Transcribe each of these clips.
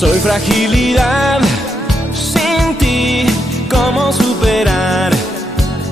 Soy fragilidad. Sin ti, ¿cómo superar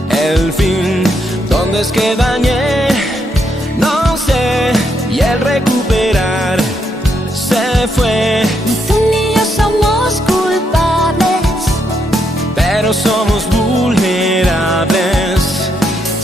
el fin? ¿Dónde es que dañé? No sé. Y el recuperar se fue. Ni yo somos culpables. Pero somos vulnerables.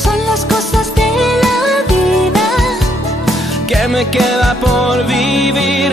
Son las cosas de la vida. que me queda por vivir?